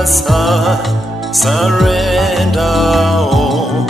Jesus, I surrender all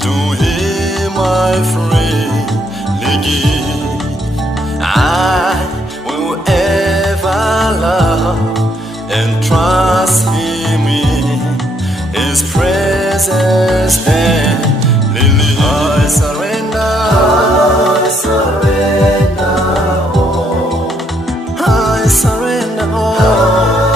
to Him. I freely give. I will ever love and trust Him in His presence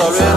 I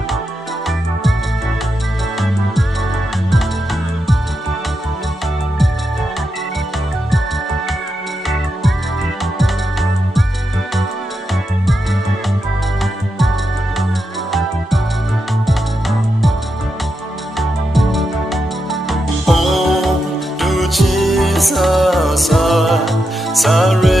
Jesus I surrender,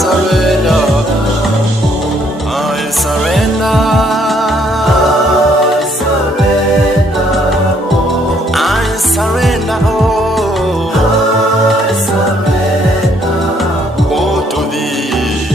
I surrender. I surrender. I surrender all. I surrender all to thee.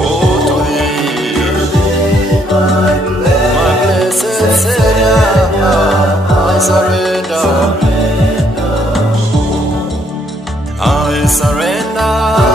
Oh, to thee, my Savior, I surrender. I surrender.